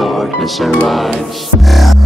darkness arrives.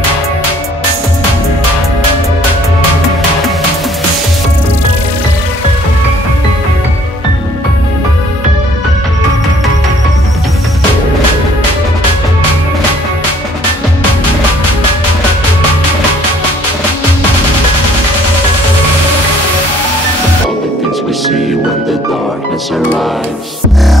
promise arrives.